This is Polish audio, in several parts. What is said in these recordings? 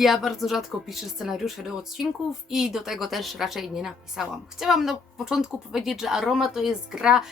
Ja bardzo rzadko piszę scenariusze do odcinków i do tego też raczej nie napisałam. Chciałam na początku powiedzieć, że Aroma to jest gra,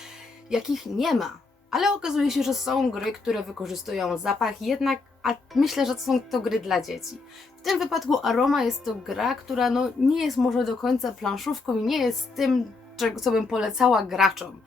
jakich nie ma. Ale okazuje się, że są gry, które wykorzystują zapach, jednak a myślę, że są to gry dla dzieci. W tym wypadku Aroma jest to gra, która no, nie jest może do końca planszówką i nie jest tym, czego, co bym polecała graczom.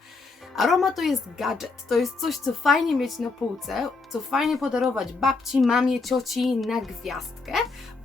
Aroma to jest gadżet, to jest coś, co fajnie mieć na półce, co fajnie podarować babci, mamie, cioci na gwiazdkę,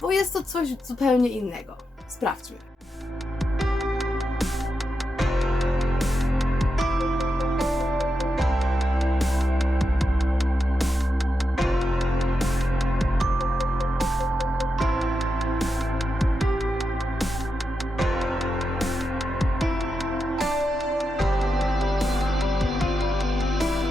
bo jest to coś zupełnie innego. Sprawdźmy.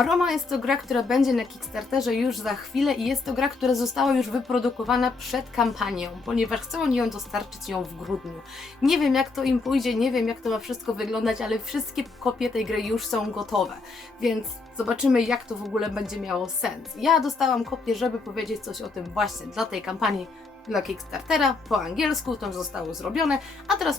Aroma jest to gra, która będzie na Kickstarterze już za chwilę i jest to gra, która została już wyprodukowana przed kampanią, ponieważ chcą oni ją dostarczyć ją w grudniu. Nie wiem jak to im pójdzie, nie wiem jak to ma wszystko wyglądać, ale wszystkie kopie tej gry już są gotowe, więc zobaczymy jak to w ogóle będzie miało sens. Ja dostałam kopię, żeby powiedzieć coś o tym właśnie dla tej kampanii dla Kickstartera po angielsku, to zostało zrobione, a teraz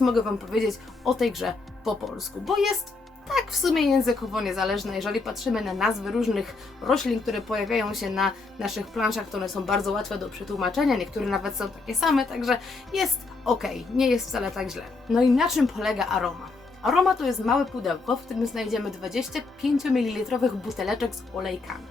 mogę Wam powiedzieć o tej grze po polsku, bo jest tak w sumie językowo niezależne. Jeżeli patrzymy na nazwy różnych roślin, które pojawiają się na naszych planszach, to one są bardzo łatwe do przetłumaczenia, niektóre nawet są takie same, także jest ok, nie jest wcale tak źle. No i na czym polega aroma? Aroma to jest małe pudełko, w którym znajdziemy 25 ml buteleczek z olejkami.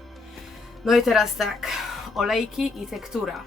No i teraz tak, olejki i tektura.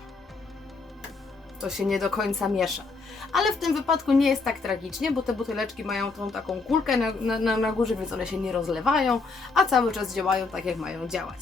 To się nie do końca miesza ale w tym wypadku nie jest tak tragicznie, bo te buteleczki mają tą taką kulkę na, na, na górze, więc one się nie rozlewają, a cały czas działają tak, jak mają działać.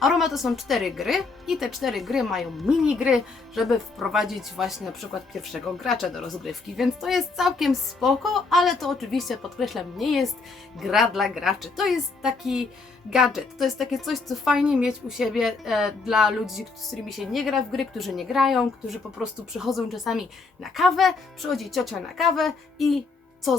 Aroma to są cztery gry i te cztery gry mają minigry, żeby wprowadzić właśnie na przykład pierwszego gracza do rozgrywki, więc to jest całkiem spoko, ale to oczywiście podkreślam, nie jest gra dla graczy. To jest taki gadżet. To jest takie coś, co fajnie mieć u siebie e, dla ludzi, z którymi się nie gra w gry, którzy nie grają, którzy po prostu przychodzą czasami na kawę, przychodzi ciocia na kawę i co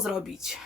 zrobić?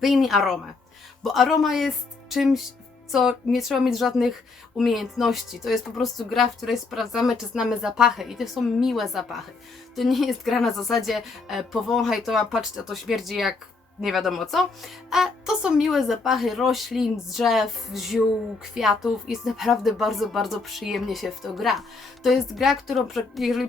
Wyjmij aromę, bo aroma jest czymś, co nie trzeba mieć żadnych umiejętności. To jest po prostu gra, w której sprawdzamy, czy znamy zapachy i to są miłe zapachy. To nie jest gra na zasadzie e, powąchaj to, a patrzcie, to śmierdzi jak nie wiadomo co, a to są miłe zapachy roślin, drzew, ziół, kwiatów. Jest naprawdę bardzo, bardzo przyjemnie się w to gra. To jest gra, którą jeżeli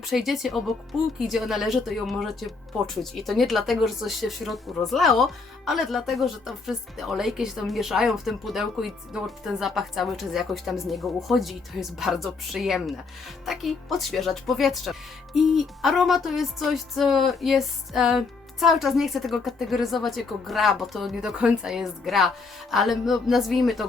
przejdziecie obok półki, gdzie ona leży, to ją możecie poczuć. I to nie dlatego, że coś się w środku rozlało, ale dlatego, że tam wszystkie olejki się tam mieszają w tym pudełku i no, ten zapach cały czas jakoś tam z niego uchodzi i to jest bardzo przyjemne. Taki odświeżacz powietrza. I aroma to jest coś, co jest... E, cały czas nie chcę tego kategoryzować jako gra, bo to nie do końca jest gra, ale no, nazwijmy to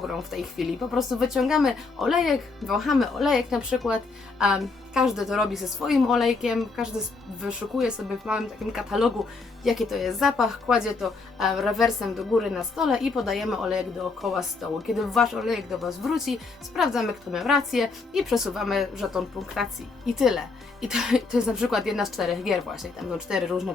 grą w tej chwili. Po prostu wyciągamy olejek, wąchamy olejek na przykład, um, każdy to robi ze swoim olejkiem, każdy wyszukuje sobie w małym takim katalogu, jaki to jest zapach, kładzie to um, rewersem do góry na stole i podajemy olejek dookoła stołu. Kiedy wasz olejek do was wróci, sprawdzamy, kto miał rację i przesuwamy żeton punktacji. I tyle. I to, to jest na przykład jedna z czterech gier właśnie, tam są cztery różne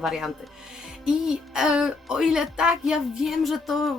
warianty. I e, o ile tak, ja wiem, że to,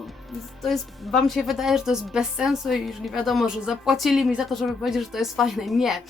to jest, wam się wydaje, że to jest bez sensu i już nie wiadomo, że zapłacili mi za to, żeby powiedzieć, że to jest fajne. Nie.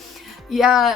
Ja,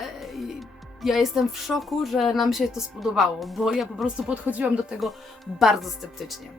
ja jestem w szoku, że nam się to spodobało, bo ja po prostu podchodziłam do tego bardzo sceptycznie.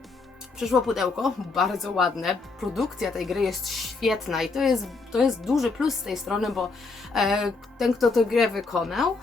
Przyszło pudełko, bardzo ładne. Produkcja tej gry jest świetna i to jest, to jest duży plus z tej strony, bo e, ten, kto tę grę wykonał,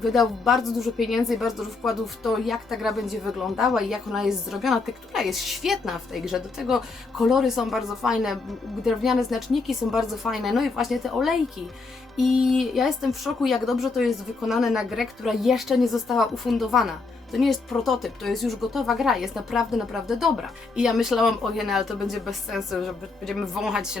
wydał bardzo dużo pieniędzy i bardzo dużo wkładów w to, jak ta gra będzie wyglądała i jak ona jest zrobiona. Tektura jest świetna w tej grze, do tego kolory są bardzo fajne, drewniane znaczniki są bardzo fajne, no i właśnie te olejki. I ja jestem w szoku, jak dobrze to jest wykonane na grę, która jeszcze nie została ufundowana. To nie jest prototyp, to jest już gotowa gra, jest naprawdę, naprawdę dobra. I ja myślałam, o jene, ale to będzie bez sensu, że będziemy wąchać się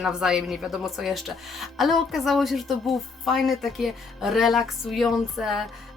nawzajem, nie wiadomo co jeszcze. Ale okazało się, że to było fajne, takie relaksujące,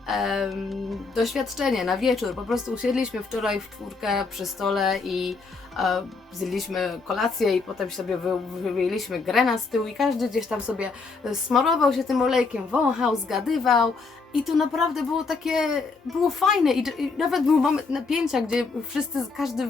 Um, doświadczenie na wieczór. Po prostu usiedliśmy wczoraj w czwórkę przy stole i e, zjedliśmy kolację i potem sobie wy, wyjęliśmy grę na z tyłu i każdy gdzieś tam sobie smarował się tym olejkiem, wąchał, zgadywał. I to naprawdę było takie, było fajne i, i nawet był moment napięcia, gdzie wszyscy, każdy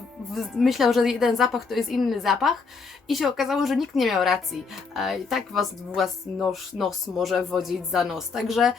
myślał, że jeden zapach to jest inny zapach i się okazało, że nikt nie miał racji. E, I tak was, was nos, nos może wodzić za nos. Także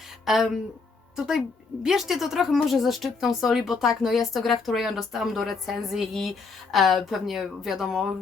tutaj bierzcie to trochę może ze szczyptą soli, bo tak, no jest to gra, którą ja dostałam do recenzji i e, pewnie wiadomo,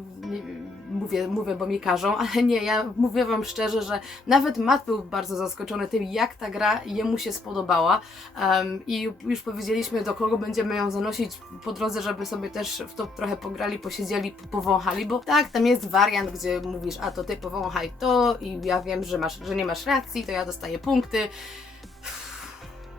mówię, mówię, bo mi każą, ale nie, ja mówię wam szczerze, że nawet Matt był bardzo zaskoczony tym, jak ta gra jemu się spodobała Em, i już powiedzieliśmy, do kogo będziemy ją zanosić po drodze, żeby sobie też w to trochę pograli, posiedzieli, po- powąchali, bo tak, tam jest wariant, gdzie mówisz, a to ty powąchaj to i ja wiem, że, masz, że nie masz racji, to ja dostaję punkty.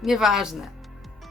Nieważne.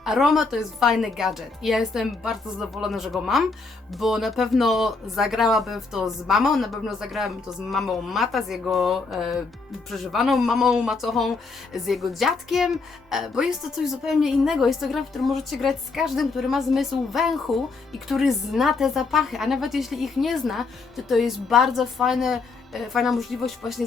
Aroma to jest fajny gadżet i ja jestem bardzo zadowolona, że go mam, bo na pewno zagrałabym w to z mamą, na pewno zagrałabym to z mamą Mata, z jego e, przeżywaną mamą, macochą, z jego dziadkiem, e, bo jest to coś zupełnie innego. Jest to gra, w którą możecie grać z każdym, który ma zmysł węchu i który zna te zapachy, a nawet jeśli ich nie zna, to to jest bardzo fajne, e, fajna możliwość właśnie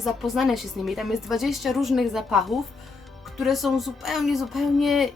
zapoznania się z nimi. Tam jest 20 różnych zapachów, które są zupełnie, zupełnie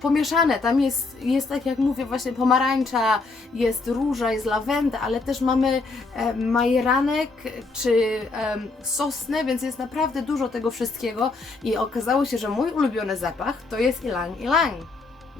pomieszane. Tam jest, jest tak jak mówię, właśnie pomarańcza, jest róża, jest lawenda, ale też mamy e, majeranek czy em, sosnę, więc jest naprawdę dużo tego wszystkiego i okazało się, że mój ulubiony zapach to jest ilang ilang.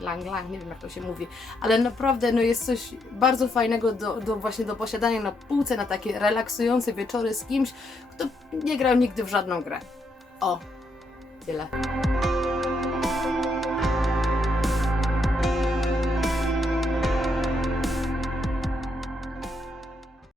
Lang, lang, nie wiem jak to się mówi, ale naprawdę no jest coś bardzo fajnego do, do właśnie do posiadania na półce, na takie relaksujące wieczory z kimś, kto nie grał nigdy w żadną grę. O, de